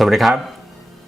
สวัสดีครับ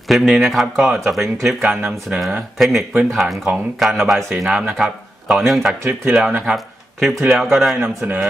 คลิปนี้นะครับก็จะเป็นคลิปการนำเสนอเทคนิคพื้นฐานของการระบายสีน้ำนะครับ ต่อเนื่องจากคลิปที่แล้วนะครับ คลิปที่แล้วก็ได้นำเสนอ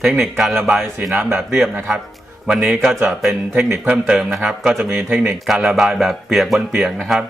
เทคนิคการระบายสีน้ำแบบเรียบนะครับ วันนี้ก็จะเป็นเทคนิคเพิ่มเติมนะครับ ก็จะมีเทคนิคการระบายแบบเปียกบนเปียกนะครับ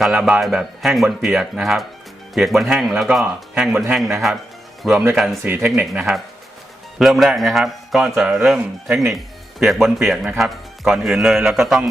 การระบายแบบแห้งบนเปียกนะครับ เปียกบนแห้งแล้วก็แห้งบนแห้งนะครับ รวมด้วยกันสีเทคนิคนะครับ เริ่มแรกนะครับก็จะเริ่มเทคนิคเปียกบนเปียกนะครับ ก่อนอื่นเลยเราก็ต้อง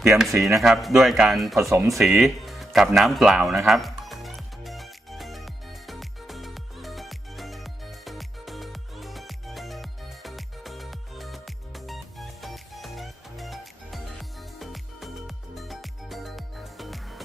เตรียมสีนะครับด้วยการผสมสีกับน้ำเปล่านะครับ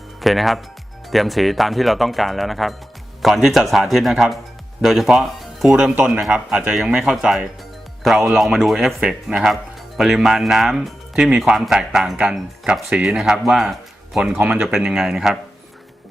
โอเคนะครับ เตรียมสีตามที่เราต้องการแล้วนะครับ ก่อนที่จะสาธิตนะครับ โดยเฉพาะผู้เริ่มต้นนะครับ อาจจะยังไม่เข้าใจเราลองมาดูเอฟเฟกต์นะครับ ปริมาณน้ำ ที่มีความแตกต่างกันกับสีนะครับ ว่าผลของมันจะเป็นยังไงนะครับ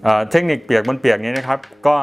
เเทคนิคเปียกบนเปียกนี้นะครับ ก็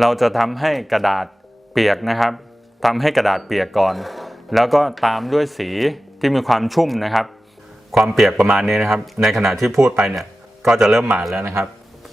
เราจะทำให้กระดาษเปียกนะครับทำให้กระดาษเปียกก่อน แล้วก็ตามด้วยสีที่มีความชุ่มนะครับ ความเปียกประมาณนี้นะครับ ในขณะที่พูดไปเนี่ยก็จะเริ่มหมาดแล้วนะครับ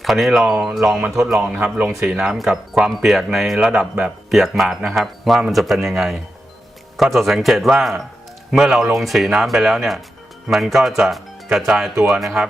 คราวนี้เราลองมาทดลองนะครับ ลงสีน้ำกับความเปียกในระดับแบบเปียกหมาดนะครับ ว่ามันจะเป็นยังไง ก็จะสังเกตว่า เมื่อเราลงสีน้ำไปแล้วเนี่ย มันก็จะกระจายตัวนะครับ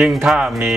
ยิ่งถ้ามี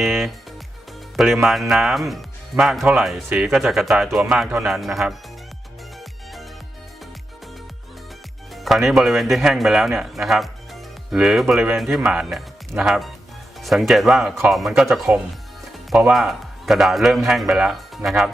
ปริมาณน้ำมากเท่าไหร่ สีก็จะกระจายตัวมากเท่านั้นนะครับ คราวนี้บริเวณที่แห้งไปแล้วเนี่ยนะครับ หรือบริเวณที่หมาดเนี่ยนะครับ สังเกตว่าขอบมันก็จะคม เพราะว่า กระดาษเริ่มแห้งไปแล้วนะครับ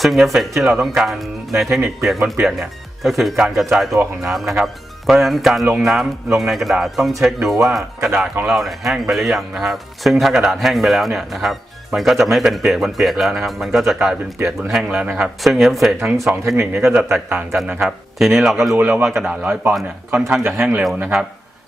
ซึ่งเอฟเฟกต์ที่เราต้องการในเทคนิคเปียกบนเปียกเนี่ยก็คือการกระจายตัวของน้ำนะครับ เพราะฉะนั้นการลงน้ำลงในกระดาษต้องเช็คดูว่ากระดาษของเราเนี่ยแห้งไปหรือยังนะครับ ซึ่งถ้ากระดาษแห้งไปแล้วเนี่ยนะครับมันก็จะไม่เป็นเปียกบนเปียกแล้วนะครับ มันก็จะกลายเป็นเปียกบนแห้งแล้วนะครับ ซึ่งเอฟเฟกต์ทั้งสองเทคนิคนี้ก็จะแตกต่างกันนะครับ ทีนี้เราก็รู้แล้วว่ากระดาษร้อยปอนเนี่ยค่อนข้างจะแห้งเร็วนะครับ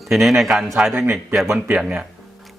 ทีนี้ในการใช้เทคนิคเปียกบนเปียกเนี่ย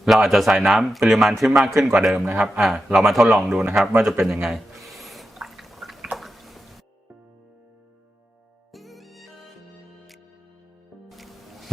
เราอาจจะใส่น้ำปริมาณที่มากขึ้นกว่าเดิมนะครับ อ่า เรามาทดลองดูนะครับ ว่าจะเป็นยังไง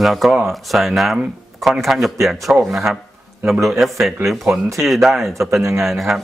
แล้วก็ใส่น้ำค่อนข้างจะเปียกโชกนะครับ เรามาดูเอฟเฟกต์หรือผลที่ได้จะเป็นยังไงนะครับ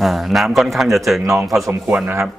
อ่า น้ำค่อนข้างจะเจิ่งนองพอสมควรนะครับ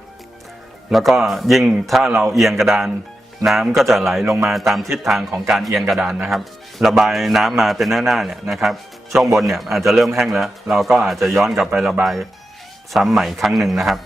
แล้วก็ยิ่งถ้าเราเอียงกระดาน น้ำก็จะไหลลงมาตามทิศทางของการเอียงกระดานนะครับ ระบายน้ำมาเป็นหน้าๆเนี่ยนะครับ ช่วงบนเนี่ยอาจจะเริ่มแห้งแล้ว เราก็อาจจะย้อนกลับไประบายซ้ำใหม่ครั้งหนึ่งนะครับ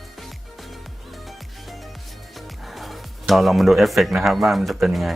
เราลองมาดูเอฟเฟกต์นะครับว่ามันจะเป็นยังไง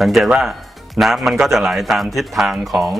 สังเกตว่าน้ำมันก็จะไหลตามทิศทางของ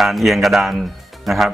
การเอียงกระดานนะครับ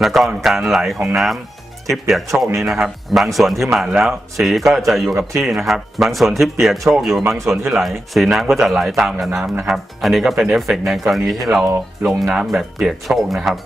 แล้วก็การไหลของน้ำ ที่เปียกโชกนี้นะครับ บางส่วนที่หมาดแล้วสีก็จะอยู่กับที่นะครับ บางส่วนที่เปียกโชกอยู่บางส่วนที่ไหล สีน้ำก็จะไหลตามกับน้ำนะครับ อันนี้ก็เป็นเอฟเฟกต์ในกรณีที่เราลงน้ำแบบเปียกโชกนะครับ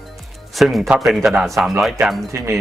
ซึ่งถ้าเป็นกระดาษ 300 กรัมที่มี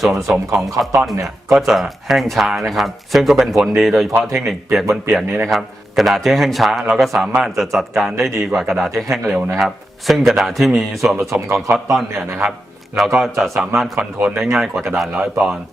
ส่วนผสมของคอตตอนเนี่ยก็จะแห้งช้านะครับ ซึ่งก็เป็นผลดีโดยเฉพาะเทคนิคเปียกบนเปียกนี้นะครับ กระดาษที่แห้งช้าเราก็สามารถจะจัดการได้ดีกว่ากระดาษที่แห้งเร็วนะครับ ซึ่งกระดาษที่มีส่วนผสมของคอตตอนเนี่ยนะครับ เราก็จะสามารถคอนโทรลได้ง่ายกว่ากระดาษร้อยปอนด์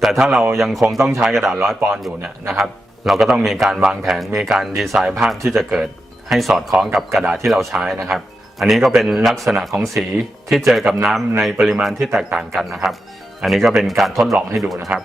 แต่ถ้าเรายังคงต้องใช้กระดาษร้อยปอนด์อยู่เนี่ยนะครับ เราก็ต้องมีการวางแผนมีการดีไซน์ภาพที่จะเกิดให้สอดคล้องกับกระดาษที่เราใช้นะครับ อันนี้ก็เป็นลักษณะของสีที่เจอกับน้ำในปริมาณที่แตกต่างกันนะครับ อันนี้ก็เป็นการทดลองให้ดูนะครับ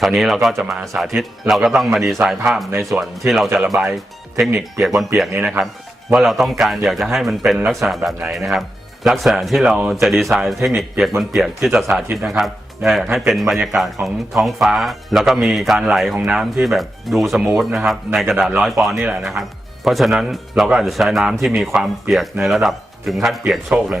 คราวนี้เราก็จะมาสาธิต เราก็ต้องมาดีไซน์ภาพในส่วนที่เราจะระบายเทคนิคเปียกบนเปียกนี้นะครับ ว่าเราต้องการอยากจะให้มันเป็นลักษณะแบบไหนนะครับ ลักษณะที่เราจะดีไซน์เทคนิคเปียกบนเปียกที่จะสาธิตนะครับอยากให้เป็นบรรยากาศของท้องฟ้า แล้วก็มีการไหลของน้ำที่แบบดูสมูทนะครับในกระดาษร้อยปอนนี่แหละนะครับ เพราะฉะนั้นเราก็อาจจะใช้น้ำที่มีความเปียกในระดับถึงขั้นเปียกโชกเลย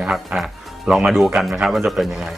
นะครับอ่าลองมาดูกันนะครับว่าจะเป็นยังไง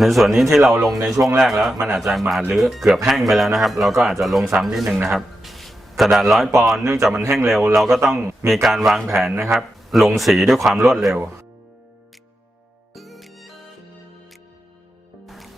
ในส่วนนี้ที่เราลงในช่วงแรกแล้ว มันอาจจะมาดหรือเกือบแห้งไปแล้วนะครับ เราก็อาจจะลงซ้ำนิดนึงนะครับ กระดาษร้อยปอนเนื่องจากมันแห้งเร็ว เราก็ต้องมีการวางแผนนะครับ ลงสีด้วยความรวดเร็ว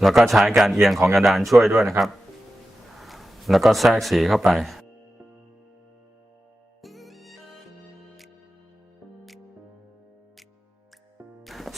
แล้วก็ใช้การเอียงของกระดานช่วยด้วยนะครับ แล้วก็แทรกสีเข้าไป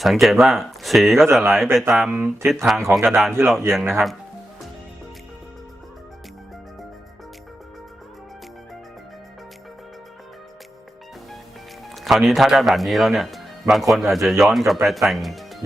สังเกตว่าสีก็จะไหลไปตามทิศทางของกระดานที่เราเอียงนะครับ คราวนี้ถ้าได้แบบนี้แล้วเนี่ย บางคนอาจจะย้อนกลับไปแต่ง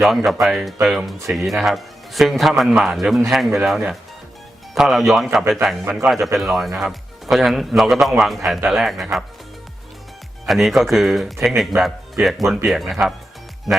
ย้อนกลับไปเติมสีนะครับ ซึ่งถ้ามันหมาดหรือมันแห้งไปแล้วเนี่ย ถ้าเราย้อนกลับไปแต่งมันก็อาจจะเป็นรอยนะครับ เพราะฉะนั้นเราก็ต้องวางแผนแต่แรกนะครับ อันนี้ก็คือเทคนิคแบบเปียกบนเปียกนะครับ ใน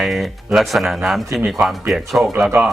ลักษณะน้ำที่มีความเปียกโชก แล้วก็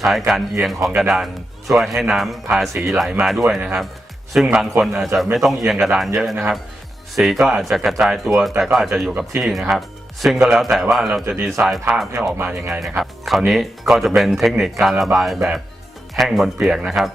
ใช้การเอียงของกระดานช่วยให้น้ำพาสีไหลมาด้วยนะครับ ซึ่งบางคนอาจจะไม่ต้องเอียงกระดานเยอะนะครับ สีก็อาจจะกระจายตัวแต่ก็อาจจะอยู่กับที่นะครับ ซึ่งก็แล้วแต่ว่าเราจะดีไซน์ภาพให้ออกมายังไงนะครับ คราวนี้ก็จะเป็นเทคนิคการระบายแบบแห้งบนเปียกนะครับ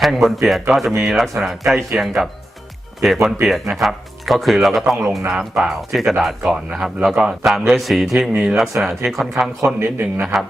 แห้งบนเปียกก็จะมีลักษณะใกล้เคียงกับเปียกบนเปียกนะครับ ก็คือเราก็ต้องลงน้ำเปล่าที่กระดาษก่อนนะครับ แล้วก็ตามด้วยสีที่มีลักษณะที่ค่อนข้างข้นนิดนึงนะครับ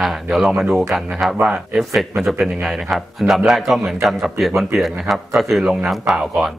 อ่าเดี๋ยวลองมาดูกันนะครับว่าเอฟเฟกต์มันจะเป็นยังไงนะครับ อันดับแรกก็เหมือนกันกับเปียกบนเปียกนะครับ ก็คือลงน้ำเปล่าก่อน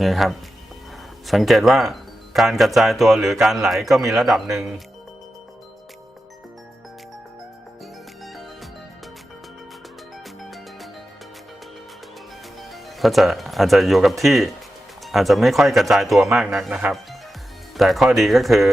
นี่ครับ สังเกตว่าการกระจายตัวหรือการไหลก็มีระดับหนึ่ง ก็จะอาจจะอยู่กับที่อาจจะไม่ค่อยกระจายตัวมากนักนะครับ แต่ข้อดีก็คือ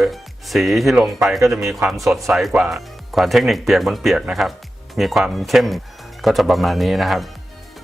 สีที่ลงไปก็จะมีความสดใสกว่ากว่าเทคนิคเปียกบนเปียกนะครับ มีความเข้มก็จะประมาณนี้นะครับ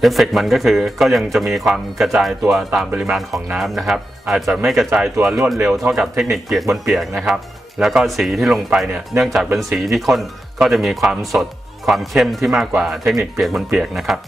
เอฟเฟกต์มันก็คือก็ยังจะมีความกระจายตัวตามปริมาณของน้ำนะครับ อาจจะไม่กระจายตัวรวดเร็วเท่ากับเทคนิคเปียกบนเปียกนะครับ แล้วก็สีที่ลงไปเนี่ยเนื่องจากเป็นสีที่ข้นก็จะมีความสดความเข้มที่มากกว่าเทคนิคเปียกบนเปียกนะครับ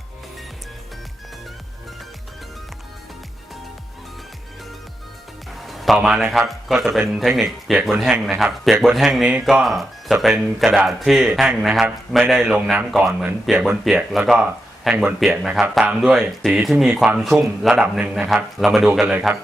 ต่อมานะครับก็จะเป็นเทคนิคเปียกบนแห้งนะครับ เปียกบนแห้งนี้ก็จะเป็นกระดาษที่แห้งนะครับ ไม่ได้ลงน้ำก่อนเหมือนเปียกบนเปียก แล้วก็แห้งบนเปียกนะครับ ตามด้วยสีที่มีความชุ่มระดับหนึ่งนะครับ เรามาดูกันเลยครับ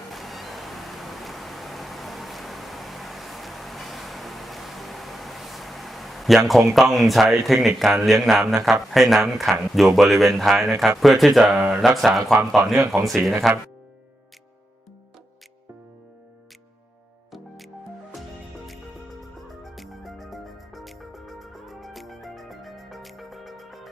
ยังคงต้องใช้เทคนิคการเลี้ยงน้ำนะครับ ให้น้ำขังอยู่บริเวณท้ายนะครับ เพื่อที่จะรักษาความต่อเนื่องของสีนะครับ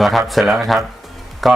นะครับ เสร็จแล้วนะครับ ก็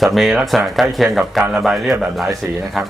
จะมีลักษณะใกล้เคียงกับการระบายเรียบแบบหลายสีนะครับ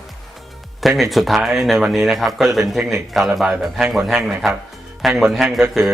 เทคนิคสุดท้ายในวันนี้นะครับ ก็จะเป็นเทคนิคการระบายแบบแห้งบนแห้งนะครับ แห้งบนแห้งก็คือ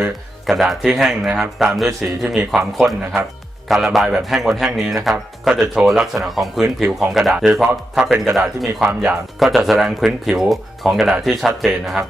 กระดาษที่แห้งนะครับ ตามด้วยสีที่มีความข้นนะครับการระบายแบบแห้งบนแห้งนี้นะครับ ก็จะโชว์ลักษณะของพื้นผิวของกระดาษ โดยเฉพาะถ้าเป็นกระดาษที่มีความหยาบ ก็จะแสดงพื้นผิวของกระดาษที่ชัดเจนนะครับ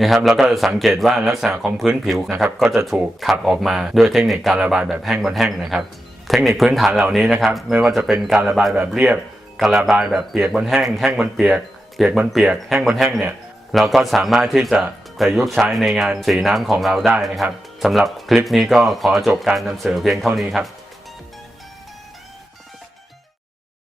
นะครับแล้วก็จะสังเกตว่าลักษณะของพื้นผิวนะครับก็จะถูกขับออกมาด้วยเทคนิคการระบายแบบแห้งบนแห้งนะครับ เทคนิคพื้นฐานเหล่านี้นะครับไม่ว่าจะเป็นการระบายแบบเรียบ การระบายแบบเปียกบนแห้ง แห้งบนเปียก เปียกบนเปียก แห้งบนแห้งเนี่ยเราก็สามารถที่จะประยุกต์ใช้ในงานสีน้ำของเราได้นะครับสำหรับคลิปนี้ก็ขอจบการนำเสนอเพียงเท่านี้ครับ